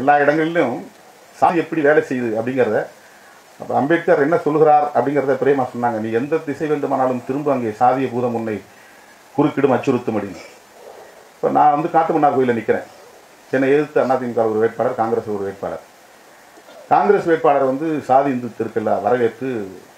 எல்லா இடங்களிலும் சாமி எப்படி வேலை செய்யுது அப்படிங்கிறத அப்போ அம்பேத்கர் என்ன சொல்கிறார் அப்படிங்கிறத பிரேமா சொன்னாங்க. நீ எந்த திசை வேண்டுமானாலும் திரும்ப அங்கே சாதிய பூதம் உன்னை குறுக்கிடும் அச்சுறுத்தும் அப்படின்னு இப்போ நான் வந்து காட்டுமன்னார் கோயிலில் நிற்கிறேன் சென்னை எதிர்த்து அதிமுக ஒரு வேட்பாளர் காங்கிரஸ் ஒரு வேட்பாளர். காங்கிரஸ் வேட்பாளர் வந்து சாதி இந்து திருக்கல்ல வரவேற்று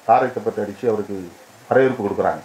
தாரை தப்பத்தை அடித்து அவருக்கு வரவேற்பு கொடுக்குறாங்க.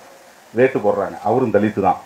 வேட்டு போடுறாங்க. அவரும் தலித்து தான்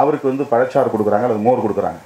அவருக்கு வந்து பழச்சாறு கொடுக்குறாங்க அல்லது மோர் கொடுக்குறாங்க.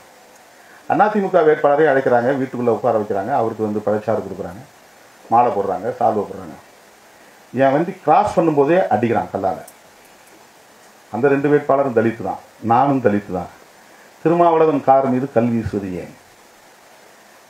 அதிமுக வேட்பாளரே அழைக்கிறாங்க வீட்டுக்குள்ளே உட்கார வைக்கிறாங்க. அவருக்கு வந்து பழச்சாறு கொடுக்குறாங்க. மாலை போடுறாங்க சால்வை போடுறாங்க. என் வந்து கிராஸ் பண்ணும்போதே அடிக்கிறான் கல்லால். அந்த ரெண்டு வேட்பாளரும் தலித்து தான். நானும் தலித்து தான். திருமாவளவன் கார் மீது கல் வீசுவது ஏன்?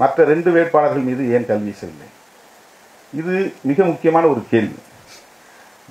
மற்ற ரெண்டு வேட்பாளர்கள் மீது ஏன் கல் வீசவில்லை? இது மிக முக்கியமான ஒரு கேள்வி.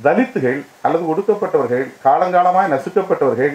தலித்துகள் அல்லது ஒடுக்கப்பட்டவர்கள் காலங்காலமாக நசுக்கப்பட்டவர்கள்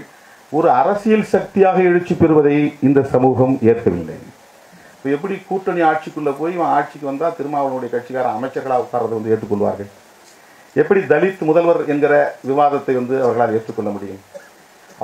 ஒரு அரசியல் சக்தியாக எழுச்சி பெறுவதை இந்த சமூகம் ஏற்கவில்லை. இப்போ எப்படி கூட்டணி ஆட்சிக்குள்ளே போய் இவன் ஆட்சிக்கு வந்தால் திருமாவளவனுடைய கட்சிக்கார அமைச்சர்களாக உட்கார்றதை வந்து ஏற்றுக்கொள்வார்கள்? எப்படி தலித் முதல்வர் என்கிற விவாதத்தை வந்து அவர்களால் ஏற்றுக்கொள்ள முடியும்?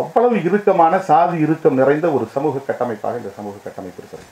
அவ்வளவு இறுக்கமான சாதி இறுக்கம் நிறைந்த ஒரு சமூக கட்டமைப்பாக இந்த சமூக கட்டமைப்பு இருக்கிறது.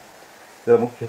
இதில் முக்கிய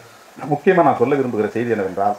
முக்கியமாக நான் சொல்ல விரும்புகிற செய்தி என்னவென்றால்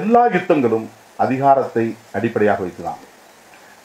எல்லா யுத்தங்களும் அதிகாரத்தை அடிப்படையாக வைத்துதான்.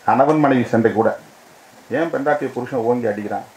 கணவன் மனைவி சண்டை கூட ஏன் பெண்டாட்டிய புருஷன் ஓங்கி அடிக்கிறான்?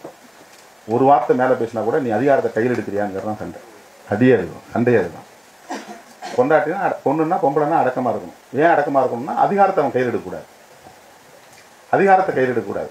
ஒரு வார்த்தை மேலே பேசினா கூட நீ அதிகாரத்தை கையில் எடுக்கிறியாங்கிறது தான் சண்டை. அடியே இருக்கும் சண்டையே இருக்கும் பொண்டாட்டினா பொண்ணுன்னா பொம்பளைன்னா அடக்கமாக இருக்கணும். ஏன் அடக்கமாக இருக்கணும்னா அதிகாரத்தை அவன் கையில் எடுக்கக்கூடாது. அதிகாரத்தை கையில் எடுக்கக்கூடாது.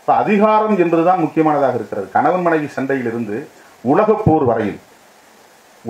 இப்போ அதிகாரம் என்பதுதான் முக்கியமானதாக இருக்கிறது. கணவன் மனைவி சண்டையிலிருந்து உலகப் போர் வரையில்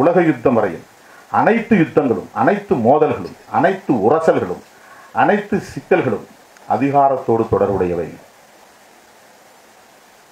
உலக யுத்தம் வரையில் அனைத்து யுத்தங்களும் அனைத்து மோதல்களும் அனைத்து உரசல்களும் அனைத்து சிக்கல்களும் அதிகாரத்தோடு தொடர்புடையவை.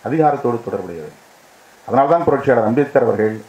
அதிகாரத்தோடு தொடர்புடையவை. அதனால்தான் புரட்சியாளர் அம்பேத்கர் அவர்கள்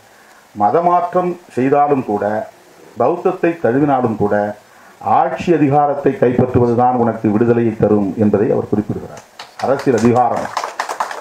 மதமாற்றம் செய்தாலும் கூட பௌத்தத்தை தழுவினாலும் கூட ஆட்சி அதிகாரத்தை கைப்பற்றுவதுதான் உனக்கு விடுதலையை தரும் என்பதை அவர் குறிப்பிடுகிறார். அரசியல் அதிகாரம்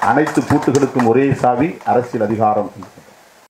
அனைத்து கூட்டுகளுக்கும் ஒரே சாவி அரசியல் அதிகாரம். என்று